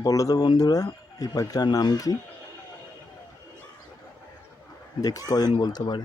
বলো তো বন্ধুরা, এই পাখিটার নাম কি? দেখি কজন বলতে পারে।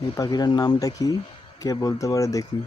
এই পাখিটার নামটা কি? কে বলতে পারে দেখি।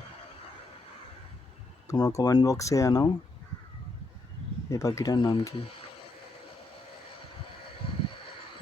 তোমরা কমেন্ট বক্সে জানাও এই পাখিটার নাম কি।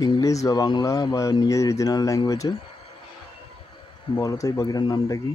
ইংলিশ বা বাংলা বা নিজের রিজিনাল ল্যাঙ্গুয়েজে বলো তো এই পাখিটার নামটা কি।